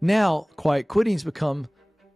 Now, quiet quitting's become,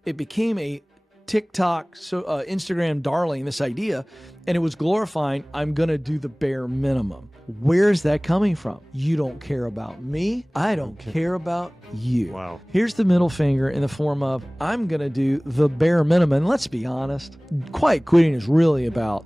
it became a TikTok, so uh, Instagram darling, this idea, and it was glorifying, I'm going to do the bare minimum. Where's that coming from? You don't care about me. I don't care about you. Wow. Here's the middle finger in the form of, I'm going to do the bare minimum. And let's be honest, quiet quitting is really about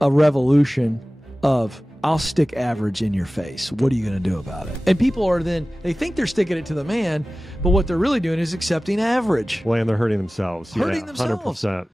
a revolution of I'll stick average in your face. What are you going to do about it? And people are then, they think they're sticking it to the man, but what they're really doing is accepting average. Well, and they're hurting themselves. Hurting yeah, themselves. 100%.